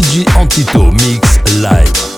DJ Antito Mix Live.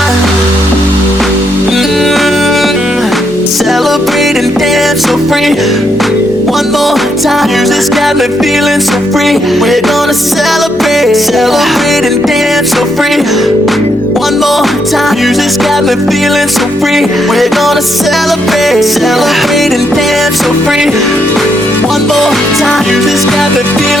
You Just got the feeling.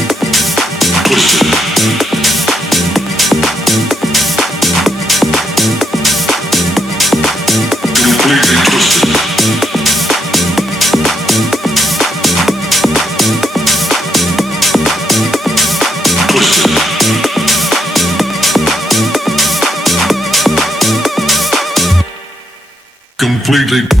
DJ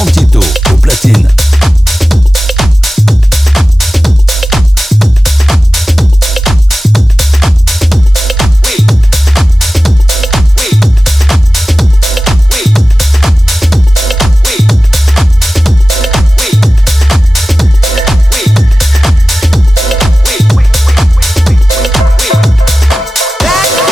Antito au platine.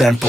example.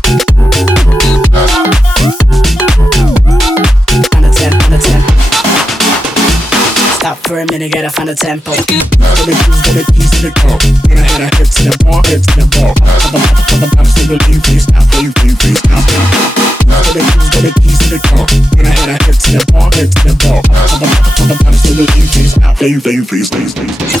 face, face, face, face, face.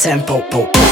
Tempo, po, po.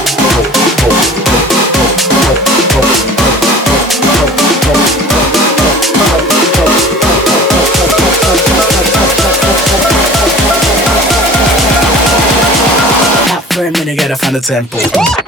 and the temple.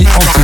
en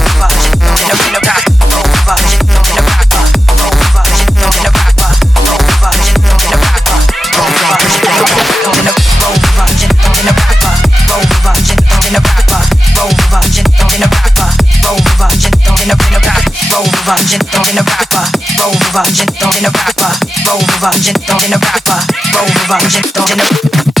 in a rapper, roll over, don't in a rapper, roll over, don't in a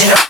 ジラ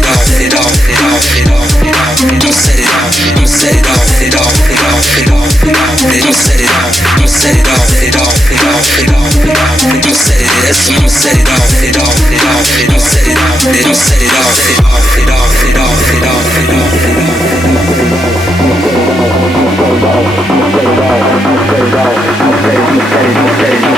it off, it off, it off, it off, it off. I'ma set it off, I'ma set it off, it off, it off, it off, it off. Set it off, I'ma set it off, it off, it off, it off, it off. I'ma set it, that's set it off, it off, it off, it off, set it off, set it off, it off, it off, it off.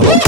bubble.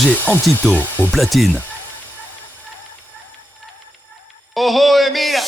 DJ Antito au platine. Ojo mira,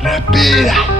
mira que.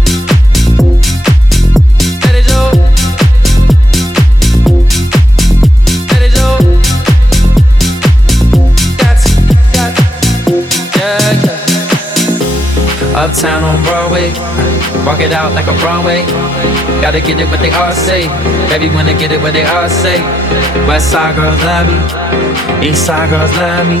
Me. East side girls love me.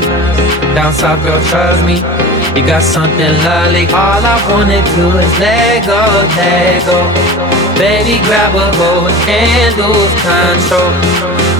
Down south girls trust me. You got something lovely. All I wanna do is let go, let go. Baby, grab a hold and lose control.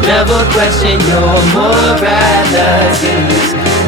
Never question your morality.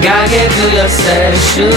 Gotta get through your sexuality.